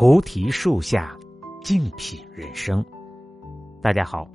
菩提树下，静品人生。大家好，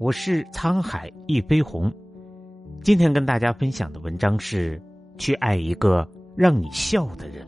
我是沧海一杯红。今天跟大家分享的文章是：去爱一个让你笑的人。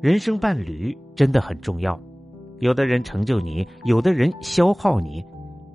人生伴侣真的很重要，有的人成就你，有的人消耗你。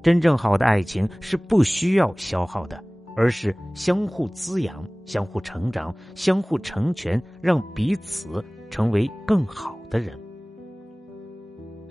真正好的爱情是不需要消耗的。而是相互滋养、相互成长、相互成全，让彼此成为更好的人。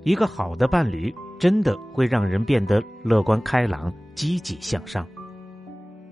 一个好的伴侣，真的会让人变得乐观开朗、积极向上，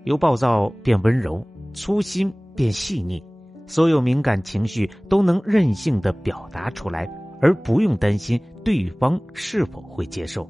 由暴躁变温柔，粗心变细腻，所有敏感情绪都能任性的表达出来，而不用担心对方是否会接受。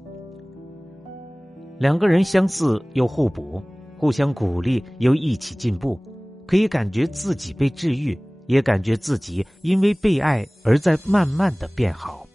两个人相似又互补。互相鼓励，又一起进步，可以感觉自己被治愈，也感觉自己因为被爱而在慢慢的变好。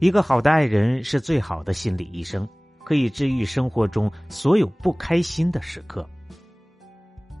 一个好的爱人是最好的心理医生，可以治愈生活中所有不开心的时刻。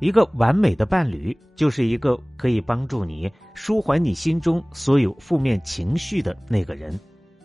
一个完美的伴侣就是一个可以帮助你舒缓你心中所有负面情绪的那个人，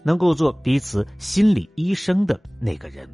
能够做彼此心理医生的那个人。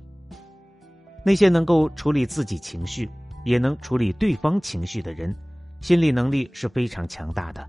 那些能够处理自己情绪，也能处理对方情绪的人，心理能力是非常强大的。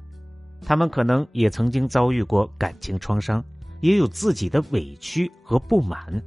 他们可能也曾经遭遇过感情创伤，也有自己的委屈和不满，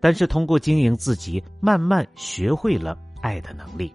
但是通过经营自己，慢慢学会了爱的能力。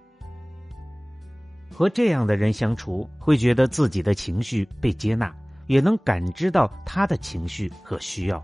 和这样的人相处，会觉得自己的情绪被接纳，也能感知到他的情绪和需要，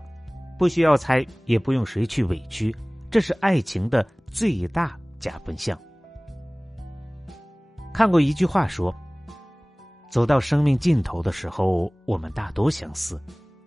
不需要猜，也不用谁去委屈。这是爱情的最大加分项。看过一句话说：“走到生命尽头的时候，我们大多相似，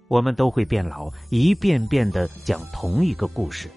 我们都会变老，一遍遍的讲同一个故事。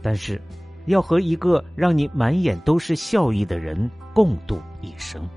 但是，要和一个让你满眼都是笑意的人共度一生。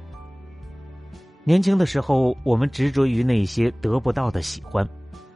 年轻的时候，我们执着于那些得不到的喜欢，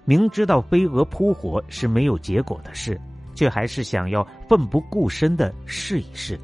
明知道飞蛾扑火是没有结果的事。”却还是想要奋不顾身的试一试，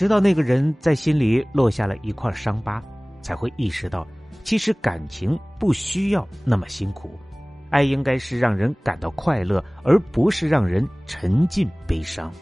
直到那个人在心里落下了一块伤疤，才会意识到，其实感情不需要那么辛苦，爱应该是让人感到快乐，而不是让人沉浸悲伤。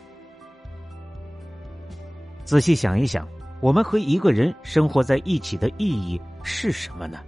仔细想一想，我们和一个人生活在一起的意义是什么呢？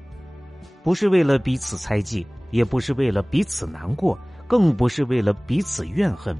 不是为了彼此猜忌，也不是为了彼此难过。更不是为了彼此怨恨，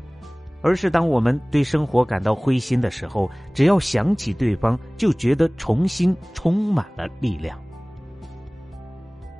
而是当我们对生活感到灰心的时候，只要想起对方，就觉得重新充满了力量。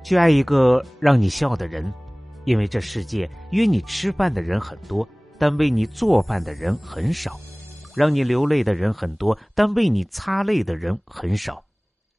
去爱一个让你笑的人，因为这世界约你吃饭的人很多，但为你做饭的人很少；让你流泪的人很多，但为你擦泪的人很少；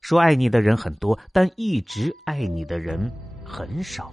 说爱你的人很多，但一直爱你的人很少。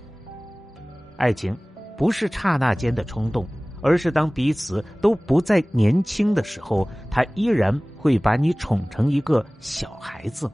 爱情。不是刹那间的冲动，而是当彼此都不再年轻的时候，他依然会把你宠成一个小孩子。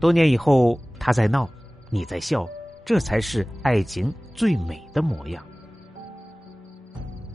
多年以后，他在闹，你在笑，这才是爱情最美的模样。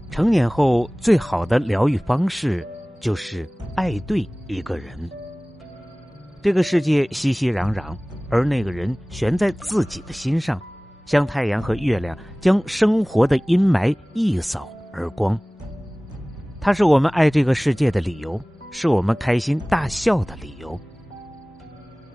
成年后，最好的疗愈方式就是爱对一个人。这个世界熙熙攘攘，而那个人悬在自己的心上。像太阳和月亮，将生活的阴霾一扫而光。它是我们爱这个世界的理由，是我们开心大笑的理由。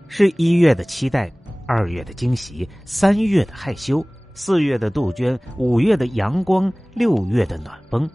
是一月的期待，二月的惊喜，三月的害羞，四月的杜鹃，五月的阳光，六月的暖风，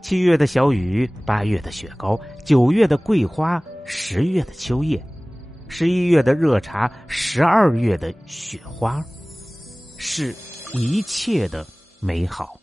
七月的小雨，八月的雪糕，九月的桂花，十月的秋叶，十一月的热茶，十二月的雪花。是一切的美好。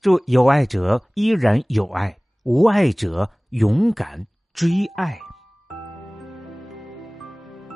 祝有爱者依然有爱，无爱者勇敢追爱。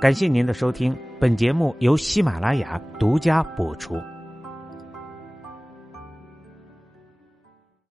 感谢您的收听，本节目由喜马拉雅独家播出。